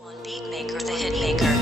One beat maker, the hit maker.